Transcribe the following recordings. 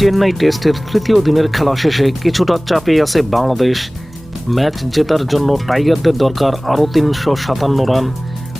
চেন্নাই টেস্টের তৃতীয় দিনের খেলা শেষে কিছুটা চাপে আছে বাংলাদেশ। ম্যাচ জেতার জন্য টাইগারদের দরকার আরও তিনশো সাতান্ন রান।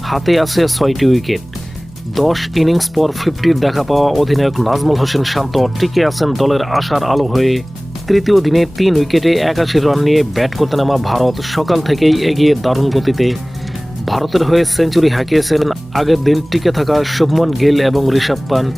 হাতে আছে ছয়টি উইকেট। দশ ইনিংস পর ফিফটির দেখা পাওয়া অধিনায়ক নাজমুল হোসেন শান্ত টিকে আছেন দলের আশার আলো হয়ে। তৃতীয় দিনে তিন উইকেটে একাশি রান নিয়ে ব্যাট করতে নামা ভারত সকাল থেকেই এগিয়ে দারুণ গতিতে। ভারতের হয়ে সেঞ্চুরি হাঁকিয়েছেন আগের দিন টিকে থাকা শুভমন গিল এবং ঋষভ পান্ট।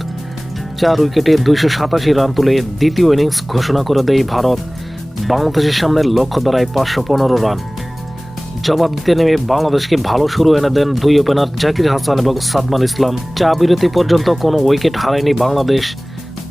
চার উইকেটে দুইশো সাতাশি রান তুলে দ্বিতীয় ইনিংস ঘোষণা করে দেয় ভারত। বাংলাদেশের সামনে লক্ষ্য দাঁড়ায় পাঁচশো পনেরো রান। জবাব দিতে নেমে বাংলাদেশকে ভালো শুরু এনে দেন দুই ওপেনার জাকির হাসান এবং সাদমান ইসলাম। চা বিরতি পর্যন্ত কোনো উইকেট হারায়নি বাংলাদেশ,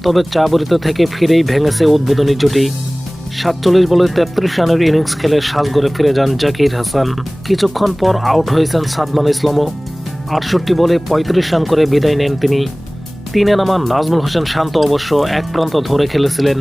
তবে চা বিরতি থেকে ফিরেই ভেঙেছে উদ্বোধনী জুটি। সাতচল্লিশ বলে তেত্রিশ রানের ইনিংস খেলে সাজগড়ে ফিরে যান জাকির হাসান। কিছুক্ষণ পর আউট হয়েছেন সাদমান ইসলামও। আটষট্টি বলে পঁয়ত্রিশ রান করে বিদায় নেন তিনি। তিনে নামা নাজমুল হোসেন শান্ত অবশ্য এক প্রান্ত ধরে খেলেছিলেন।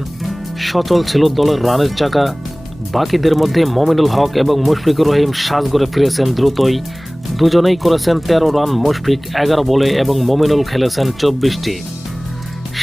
সচল ছিল দলের রানের চাকা। বাকিদের মধ্যে মমিনুল হক এবং মুশফিকুর রহিম সাজগড়ে ফিরেছেন দ্রুতই। দুজনেই করেছেন তেরো রান, মুশফিক এগারো বলে এবং মমিনুল খেলেছেন চব্বিশটি।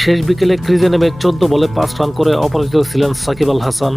শেষ বিকেলে ক্রিজে নেমে চোদ্দ বলে পাঁচ রান করে অপরাজিত ছিলেন সাকিব আল হাসান।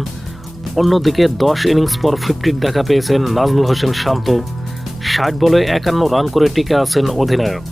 অন্যদিকে দশ ইনিংস পর ফিফটির দেখা পেয়েছেন নাজমুল হোসেন শান্ত। ষাট বলে একান্ন রান করে টিকে আছেন অধিনায়ক।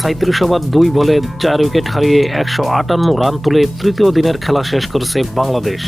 সাঁত্রিশ ওভার দুই বলে চার উইকেট হারিয়ে একশো আটান্ন রান তুলে তৃতীয় দিনের খেলা শেষ করেছে বাংলাদেশ।